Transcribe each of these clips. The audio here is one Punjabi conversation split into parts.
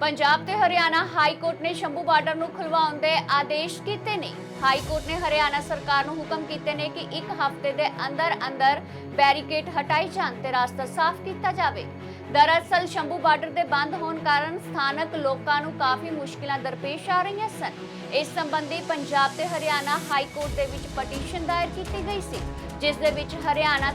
ਪੰਜਾਬ ਤੇ ਹਰਿਆਣਾ ਹਾਈ ਕੋਰਟ ਨੇ ਸ਼ੰਭੂ ਬਾਰਡਰ ਨੂੰ ਖੁਲਵਾਉਣ ਦੇ ਆਦੇਸ਼ ਕੀਤੇ ਨੇ। ਹਾਈ ਕੋਰਟ ਨੇ ਹਰਿਆਣਾ ਸਰਕਾਰ ਨੂੰ ਹੁਕਮ ਕੀਤੇ ਨੇ ਕਿ ਇੱਕ ਹਫ਼ਤੇ ਦੇ ਅੰਦਰ ਅੰਦਰ ਬੈਰੀਕੇਡ ਹਟਾਈ ਜਾਣ ਤੇ ਰਸਤਾ ਸਾਫ਼ ਕੀਤਾ ਜਾਵੇ। ਦਰਅਸਲ ਸ਼ੰਭੂ ਬਾਰਡਰ ਦੇ ਬੰਦ ਹੋਣ ਕਾਰਨ ਸਥਾਨਕ ਲੋਕਾਂ ਨੂੰ ਕਾਫੀ ਮੁਸ਼ਕਿਲਾਂ ਦਰਪੇਸ਼ ਆ ਰਹੀਆਂ ਸਨ। ਇਸ ਸੰਬੰਧੀ ਪੰਜਾਬ ਤੇ ਹਰਿਆਣਾ ਹਾਈ ਕੋਰਟ ਦੇ ਵਿੱਚ ਪਟੀਸ਼ਨ ਦਾਇਰ ਕੀਤੀ ਗਈ ਸੀ, ਜਿਸ ਦੇ ਵਿੱਚ ਹਰਿਆਣਾ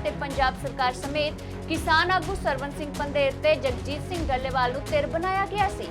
ਤੇ ਪੰਜਾਬ ਸਰਕਾਰ ਸਮੇਤ ਕਿਸਾਨ ਆਗੂ ਸਰਵਨ ਸਿੰਘ ਪੰਦੇਰ ਤੇ ਜਗਜੀਤ ਸਿੰਘ ਗੱਲੇਵਾਲ ਨੂੰ ਧਿਰ ਬਣਾਇਆ ਗਿਆ ਸੀ।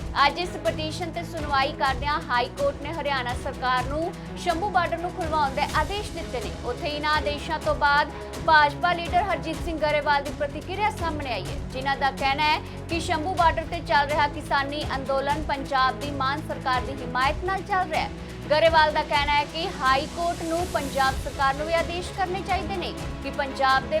ਅੱਜ ਇਸ ਪਟੀਸ਼ਨ ਤੇ ਸੁਣਵਾਈ ਕਰਦਿਆਂ ਹਾਈ ਕੋਰਟ ਨੇ ਹਰਿਆਣਾ ਸਰਕਾਰ ਨੂੰ ਸ਼ੰਭੂ ਬਾਰਡਰ ਨੂੰ ਖੁਲਵਾਉਣ ਦੇ ਆਦੇਸ਼ ਦਿੱਤੇ ਨੇ। ਉੱਥੇ ਇਹਨਾਂ ਆਦੇਸ਼ਾਂ ਤੋਂ ਬਾਅਦ ਭਾਜਪਾ ਲੀਡਰ ਹਰਜੀਤ ਸਿੰਘ ਗਰੇਵਾਲ ਦੀ ਪ੍ਰਤੀਕਿਰਿਆ ਸਾਹਮਣੇ ਆਈ ਹੈ, ਜਿਨ੍ਹਾਂ ਦਾ ਕਹਿਣਾ ਹੈ ਕਿ ਸ਼ੰਭੂ ਬਾਰਡਰ ਤੇ ਚੱਲ ਰਿਹਾ ਕਿਸਾਨੀ ਅੰਦੋਲਨ ਪੰਜਾਬ ਦੀ ਮਾਨ ਸਰਕਾਰ ਦੀ ਹਿਮਾਇਤ ਨਾਲ ਚੱਲ ਰਿਹਾ ਹੈ। ਗਰੇਵਾਲ ਦਾ ਕਹਿਣਾ ਹੈ ਕਿ ਹਾਈ ਕੋਰਟ ਨੂੰ ਪੰਜਾਬ ਸਰਕਾਰ ਨੂੰ ਵੀ ਆਦੇਸ਼ ਕਰਨੇ ਚਾਹੀਦੇ ਨੇ ਕਿ ਪੰਜਾਬ ਦੇ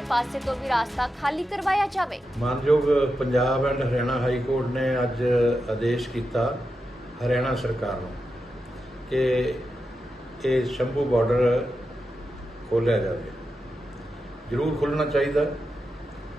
ਪਾਸੇ ਤੋਂ ਵੀ ਰਾਸਤਾ ਖਾਲੀ ਕਰਵਾਇਆ ਜਾਵੇ। ਮਾਨਯੋਗ Punjab and Haryana high court ਨੇ ਅੱਜ ਆਦੇਸ਼ ਕੀਤਾ ਹਰਿਆਣਾ ਸਰਕਾਰ ਨੂੰ ਕਿ ਇਹ ਸ਼ੰਭੂ ਬਾਰਡਰ ਖੋਲਿਆ ਜਾਵੇ। ਜ਼ਰੂਰ ਖੁੱਲਣਾ ਚਾਹੀਦਾ।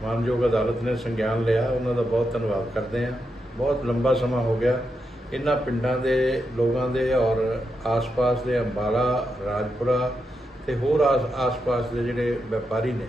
ਮਾਨਯੋਗ ਅਦਾਲਤ ਨੇ ਸੰਗਿਆਨ ਲਿਆ, ਉਹਨਾਂ ਦਾ ਬਹੁਤ ਧੰਨਵਾਦ ਕਰਦੇ ਹਾਂ। ਬਹੁਤ ਲੰਬਾ ਸਮਾਂ ਹੋ ਗਿਆ। ਇਹਨਾਂ ਪਿੰਡਾਂ ਦੇ ਲੋਕਾਂ ਦੇ ਔਰ ਆਸ-ਪਾਸ ਦੇ ਅੰਬਾਲਾ, ਰਾਜਪੁਰਾ ਤੇ ਹੋਰ ਆਸ- ਆਸ-ਪਾਸ ਦੇ ਜਿਹੜੇ ਵਪਾਰੀ ਨੇ,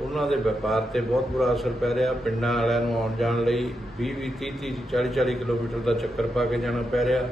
ਉਹਨਾਂ ਦੇ ਵਪਾਰ ਤੇ ਬਹੁਤ ਬੁਰਾ ਅਸਰ ਪੈ ਰਿਹਾ। ਪਿੰਡਾਂ ਵਾਲਿਆਂ ਨੂੰ ਆਉਣ ਜਾਣ ਲਈ 20 20 30 30 40 40 ਕਿਲੋਮੀਟਰ ਦਾ ਚੱਕਰ ਪਾ ਕੇ ਜਾਣਾ ਪੈ ਰਿਹਾ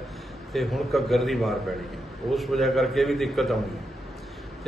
ਤੇ ਹੁਣ ਘੱਗਰ ਦੀ ਮਾਰ ਪੈਣੀ ਹੈ। ਉਸ ਵਜ੍ਹਾ ਕਰਕੇ ਵੀ ਦਿੱਕਤ ਆਉਣੀ ਹੈ।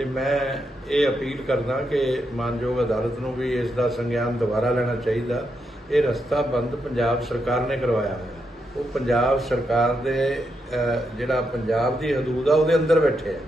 ਤੇ ਮੈਂ ਇਹ ਅਪੀਲ ਕਰਦਾ ਕਿ ਮਾਨਯੋਗ ਅਦਾਲਤ ਨੂੰ ਵੀ ਇਸ ਦਾ ਸੰਗਿਆਨ ਦੁਬਾਰਾ ਲੈਣਾ ਚਾਹੀਦਾ। ਇਹ ਰਸਤਾ ਬੰਦ ਪੰਜਾਬ ਸਰਕਾਰ ਨੇ ਕਰਵਾਇਆ ਹੋਇਆ। ਉਹ ਪੰਜਾਬ ਸਰਕਾਰ ਦੇ ਜਿਹੜਾ ਪੰਜਾਬ ਦੀ ਹਦੂਦ ਆ, ਉਹਦੇ ਅੰਦਰ ਬੈਠੇ ਆ।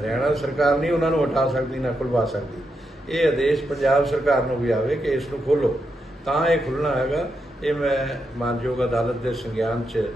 ਹਰਿਆਣਾ ਸਰਕਾਰ ਨਹੀਂ ਉਹਨਾਂ ਨੂੰ ਹਟਾ ਸਕਦੀ, ਨਾ ਖੁਲਵਾ ਸਕਦੀ। ਇਹ ਆਦੇਸ਼ ਪੰਜਾਬ ਸਰਕਾਰ ਨੂੰ ਵੀ ਆਵੇ ਕਿ ਇਸ ਨੂੰ ਖੋਲੋ। ਤਾਂ ਇਹ ਖੁੱਲਣਾ ਹੈਗਾ। ਇਹ ਮੈਂ ਮਾਨਯੋਗ ਅਦਾਲਤ ਦੇ ਸੰਗਿਆਨ 'ਚ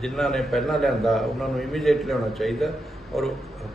ਜਿਨ੍ਹਾਂ ਨੇ ਪਹਿਲਾਂ ਲਿਆਂਦਾ, ਉਹਨਾਂ ਨੂੰ ਇਮੀਡੀਏਟ ਲਿਆਉਣਾ ਚਾਹੀਦਾ। ਔਰ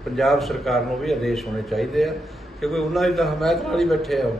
ਪੰਜਾਬ ਸਰਕਾਰ ਨੂੰ ਵੀ ਆਦੇਸ਼ ਹੋਣੇ ਚਾਹੀਦੇ ਆ ਕਿਉਂਕਿ ਉਹਨਾਂ ਦੀ ਤਾਂ ਹਮਾਇਤ ਨਾਲ ਹੀ ਬੈਠੇ ਆ ਉਹ।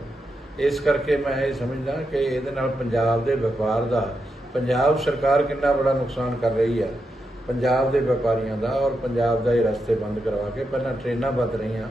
ਇਸ ਕਰਕੇ ਮੈਂ ਇਹ ਸਮਝਦਾ ਕਿ ਇਹਦੇ ਨਾਲ ਪੰਜਾਬ ਦੇ ਵਪਾਰ ਦਾ, ਪੰਜਾਬ ਸਰਕਾਰ ਕਿੰਨਾ ਬੜਾ ਨੁਕਸਾਨ ਕਰ ਰਹੀ ਆ ਪੰਜਾਬ ਦੇ ਵਪਾਰੀਆਂ ਦਾ ਔਰ ਪੰਜਾਬ ਦਾ ਇਹ ਰਸਤੇ ਬੰਦ ਕਰਵਾ ਕੇ ਪਹਿਲਾਂ ਟ੍ਰੇਨਾਂ ਵੱਧ ਰਹੀਆਂ।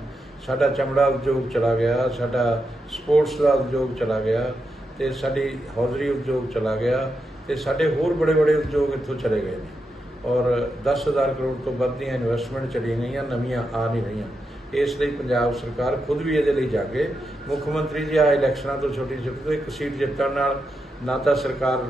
ਸਾਡਾ ਚਮੜਾ ਉਦਯੋਗ ਚਲਾ ਗਿਆ, ਸਾਡਾ ਸਪੋਰਟਸ ਦਾ ਉਦਯੋਗ ਚਲਾ ਗਿਆ ਤੇ ਸਾਡੀ ਹੌਜ਼ਰੀ ਉਦਯੋਗ ਚਲਾ ਗਿਆ ਤੇ ਸਾਡੇ ਹੋਰ ਬੜੇ ਬੜੇ ਉਦਯੋਗ ਇੱਥੋਂ ਚਲੇ ਗਏ ਨੇ। ਔਰ 10000 ਕਰੋੜ ਤੋਂ ਵੱਧ ਦੀਆਂ ਇਨਵੈਸਟਮੈਂਟ ਚਲੀ ਗਈਆਂ, ਨਵੀਆਂ ਆ ਨਹੀਂ ਰਹੀਆਂ। ਇਸ ਲਈ ਪੰਜਾਬ ਸਰਕਾਰ ਖੁਦ ਵੀ ਇਹਦੇ ਲਈ ਜਾਗੇ। ਮੁੱਖ ਮੰਤਰੀ ਜੀ ਆ ਇਲੈਕਸ਼ਨਾਂ ਤੋਂ ਛੋਟੀ ਛੋਟੀ ਤੋਂ ਇੱਕ ਸੀਟ ਜਿੱਤਣ ਨਾਲ ਨਾ ਤਾਂ ਸਰਕਾਰ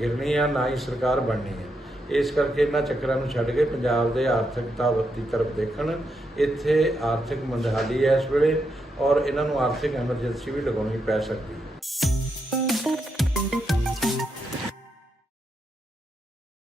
ਗਿਰਨੀ ਆ, ਨਾ ਹੀ ਸਰਕਾਰ ਬਣਨੀ ਹੈ ਇਸ ਕਰਕੇ ਇਹਨਾਂ ਚੱਕਰਾਂ ਨੂੰ ਛੱਡ ਕੇ ਪੰਜਾਬ ਦੇ ਆਰਥਿਕਤਾ ਦੀ ਤਰਫ ਦੇਖਣ। ਇੱਥੇ ਆਰਥਿਕ ਮੰਦਹਾਲੀ ਹੈ ਇਸ ਵੇਲੇ ਔਰ ਇਹਨਾਂ ਨੂੰ ਆਰਥਿਕ ਐਮਰਜੈਂਸੀ ਵੀ ਲਗਾਉਣੀ ਪੈ ਸਕਦੀ। ਹੈ